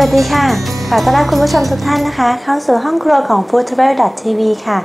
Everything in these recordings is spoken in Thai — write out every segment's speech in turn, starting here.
สวัสดีค่ะ ขอต้อนรับคุณผู้ชมทุกท่านนะคะ เข้าสู่ห้องครัวของ Food Travel TV ค่ะ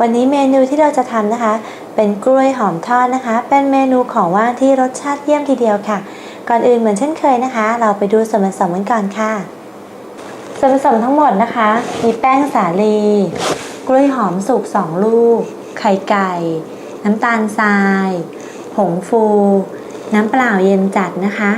วันนี้เมนูที่เราจะทำนะคะ เป็นกล้วยหอมทอดนะคะ เป็นเมนูของว่างที่รสชาติเยี่ยมทีเดียวค่ะ ก่อนอื่นเหมือนเช่นเคยนะคะ เราไปดูส่วนผสมกันก่อนค่ะ ส่วนผสมทั้งหมดนะคะ มีแป้งสาลี กล้วยหอมสุก2 ลูก ไข่ไก่ น้ำตาลทราย ผงฟู น้ำเปล่าเย็นจัดนะคะ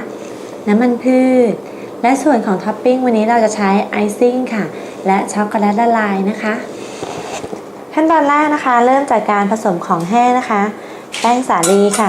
น้ำมันพืช และส่วนของท็อปปิ้งวันนี้เราจะใช้ไอซิ่งค่ะ และช็อกโกแลตละลายนะคะ ขั้นตอนแรกนะคะ เริ่มจากการผสมของแห้งนะคะ แป้งสาลีค่ะ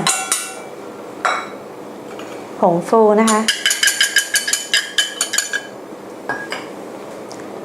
ผงฟูนะคะ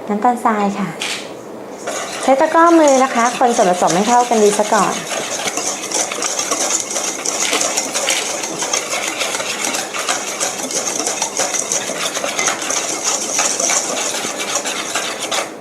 น้ำตาลทรายค่ะ ใช้ตะกร้อมือนะคะ คนส่วนผสมให้เข้ากันดีซะก่อน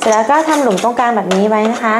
เสร็จแล้วก็ทำหลุมตรงกลางแบบนี้ไว้นะคะ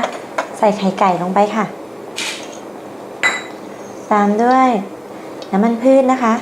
ใส่ไข่ไก่ลงไปค่ะ ตามด้วยน้ำมันพืชนะคะ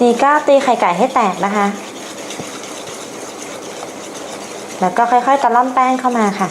นี่ก็ตีไข่ไก่ให้แตกนะคะ แล้วก็ค่อยๆตะล่อมแป้งเข้ามาค่ะ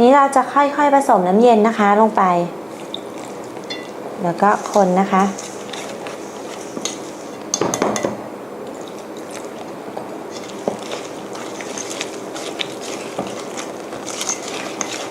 นี้เราจะค่อยๆผสมน้ำเย็นนะคะลงไป แล้วก็คนนะคะ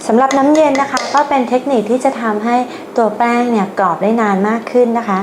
สำหรับน้ำเย็นนะคะ ก็เป็นเทคนิคที่จะทำให้ตัวแป้งเนี่ยกรอบได้นานมากขึ้นนะคะ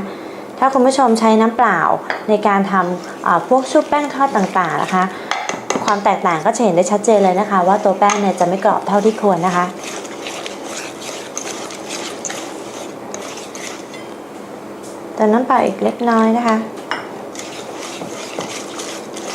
ถ้าคุณผู้ชมใช้น้ำเปล่าในการทำพวกชุบแป้งทอดต่างๆนะคะ ความแตกต่างก็จะเห็นได้ชัดเจนเลยนะคะ ว่าตัวแป้งเนี่ยจะไม่กรอบเท่าที่ควรนะคะเติมน้ำเปล่าอีกเล็กน้อยนะคะ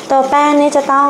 ตัวแป้งนี่จะต้อง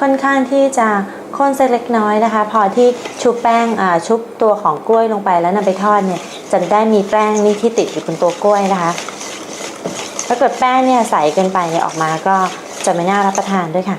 ค่อนข้างที่จะข้นสักเล็กน้อยนะคะ พอที่ ชุบแป้งชุบตัวของกล้วยลงไปแล้วนำไปทอดเนี่ยจะได้มีแป้งนี่ที่ติดอยู่บนตัวกล้วยนะคะ ถ้าเกิดแป้งเนี่ยใสเกินไปเนี่ยออกมาก็จะไม่น่ารับประทานด้วยค่ะ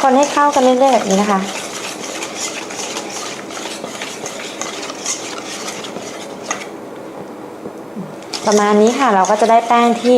คนให้เข้ากันเรื่อยๆแบบนี้นะคะประมาณนี้ค่ะเราก็จะได้แป้งที่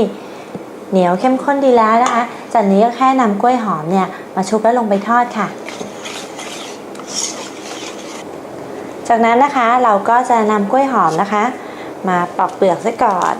เหนียวเข้มข้นดีแล้วนะคะ จากนี้ก็แค่นำกล้วยหอมเนี่ยมาชุบแล้วลงไปทอดค่ะ จากนั้นนะคะเราก็จะนำกล้วยหอมนะคะ มาปอกเปลือกซะก่อน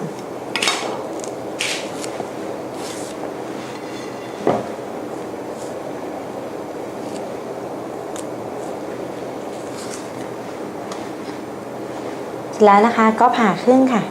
เสร็จแล้วนะคะก็ผ่าครึ่งค่ะ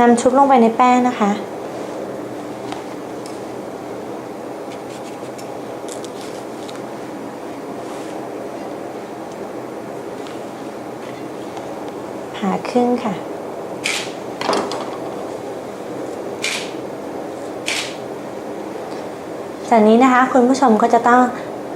นำชุบลงไปในแป้งนะคะ ผ่าครึ่งค่ะ จากนี้นะคะคุณผู้ชมก็จะต้อง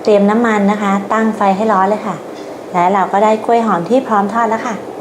เตรียมน้ำมันนะคะ ตั้งไฟให้ร้อนเลยค่ะ และเราก็ได้กล้วยหอมที่พร้อมทอดแล้วค่ะ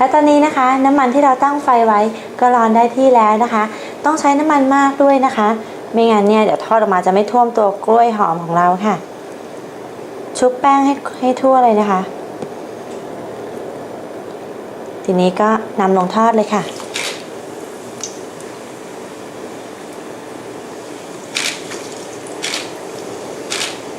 และตอนนี้นะคะ น้ำมันที่เราตั้งไฟไว้ก็ร้อนได้ที่แล้วนะคะ ต้องใช้น้ำมันมากด้วยนะคะ ไม่งั้นเนี่ยเดี๋ยวทอดออกมาจะไม่ท่วมตัวกล้วยหอมของเราค่ะ ชุบแป้งให้ให้ทั่วเลยนะคะ ทีนี้ก็นำลงทอดเลยค่ะ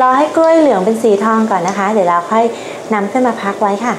รอให้กล้วยเหลืองเป็นสีทองก่อนนะคะ เดี๋ยวเราค่อยนำขึ้นมาพักไว้ค่ะ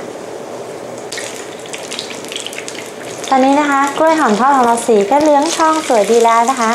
ตอนนี้นะคะกล้วยหอมทอดของเราสีก็เหลืองทองสวยดีแล้วนะคะ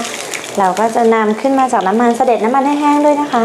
เราก็จะนำขึ้นมาจากน้ำมันเสด็จน้ำมันให้แห้งด้วยนะคะ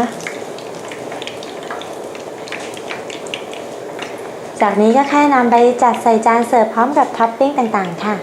จากนี้ก็แค่นำไปจัดใส่จานเสิร์ฟพร้อมกับท็อปปิ้งต่างๆ ค่ะ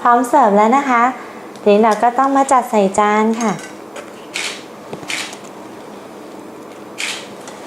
พร้อมเสิร์ฟแล้วนะคะทีนี้เราก็ต้องมาจัดใส่จานค่ะ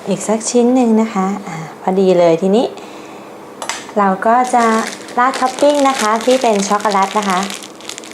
อีกสักชิ้นหนึ่งนะคะอะพอดีเลยทีนี้ เราก็จะราดท็อปปิ้งนะคะที่เป็นช็อกโกแลตนะคะ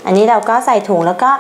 อันนี้เราก็ใส่ถุงแล้วก็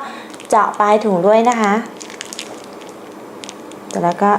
เจาะปลายถุงด้วยนะคะแล้วก็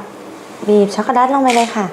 บีบช็อกโกแลตลงไปเลยค่ะ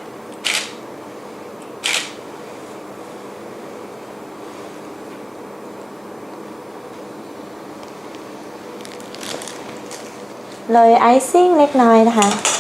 โรยไอซิ่งเล็กน้อยนะคะ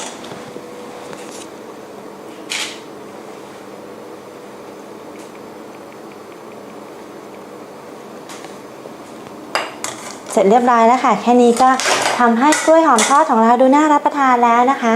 สร็จเรียบร้อยแล้วค่ะ แค่นี้ก็ทำให้กล้วยหอมทอดของเราดูน่ารับประทานแล้วนะคะ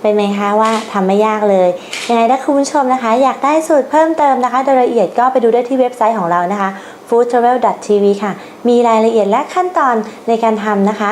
เป็นไหมคะว่าทำไม่ยากเลยยังไงถ้าคุณผู้ชมนะคะ อยากได้สูตรเพิ่มเติมนะคะโดยละเอียดก็ไปดูได้ที่เว็บไซต์ของเรานะคะ foodtravel.tv ค่ะ มีรายละเอียดและขั้นตอนในการทำนะคะ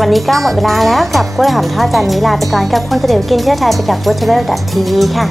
วันนี้ก็หมดเวลาแล้วกับกล้วยหอมทอดจานนี้ลาไปก่อนกับคนเสด็จกินเที่ยวไทยไปกับ foodtravel.tv ค่ะ